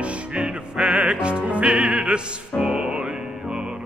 dich hinweg, du wildes Feuer.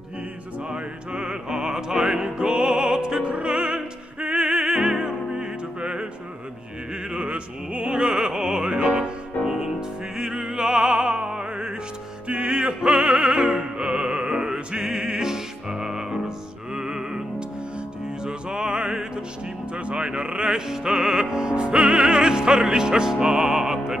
Diese Seite hat ein Gott gekrönt, er mit welchem jedes Ungeheuer und vielleicht die Hölle sich versöhnt. Diese seite stimmte seine Rechte, fürchterliche Schatten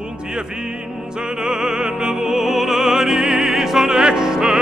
und ihr Winsenen bewohnen diesen Nächte,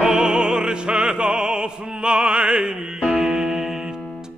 horchet auf mein Lied.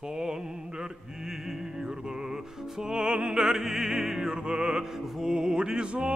Von der Erde, von der Erde, wo die Sonne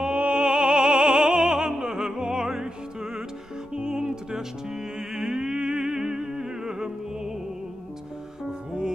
leuchtet und der Stier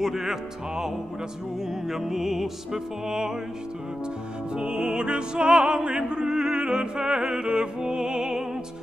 wo der Tau das junge Moos befeuchtet, wo Gesang im grünen Felde wohnt,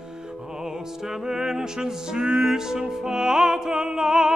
aus der Menschen süßem Vaterlande,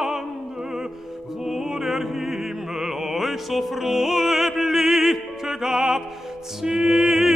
wo der Himmel euch so frohe Blicke gab, zieht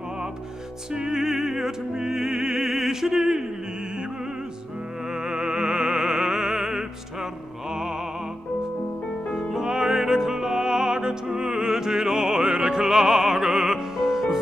herab, ziehet mich die Liebe selbst herab. Meine Klage tönt in eure Klage,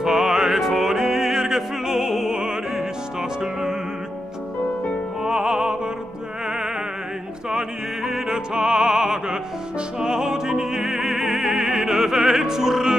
weit von ihr geflohen ist das Glück. Aber denkt an jene Tage, schaut in jene Welt zurück,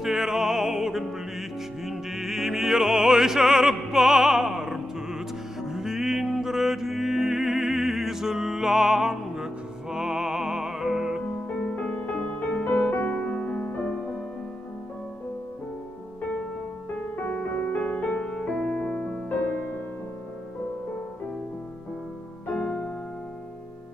der Augenblick, in dem ihr euch erbarmtet, lindre diese lange Qual.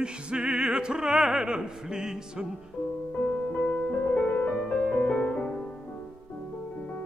Ich Tränen fließen.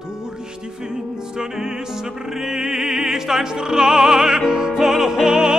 Durch die Finsternis bricht ein Strahl von Hoffnung.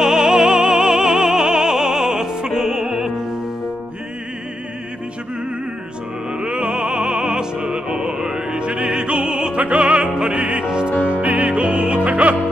Ewig Büße lassen euch die guten Götter nicht, die guten Götter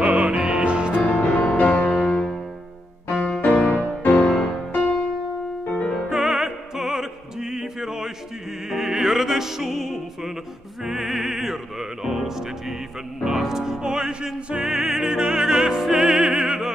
durch die Erde schufen, werden aus der tiefen Nacht euch in selige Gefilde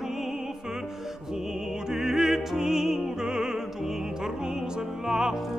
rufen, wo die Tugend unter Rosen lacht.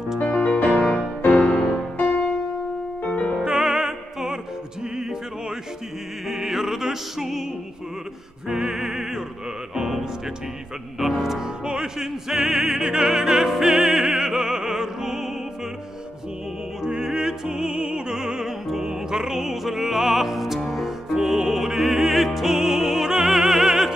Götter, die für euch die Erde schufen, werden aus der tiefen Nacht euch in selige Gefilde lacht, wo die Tore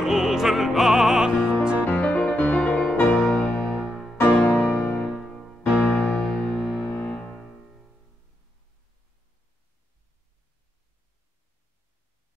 Rosen lacht.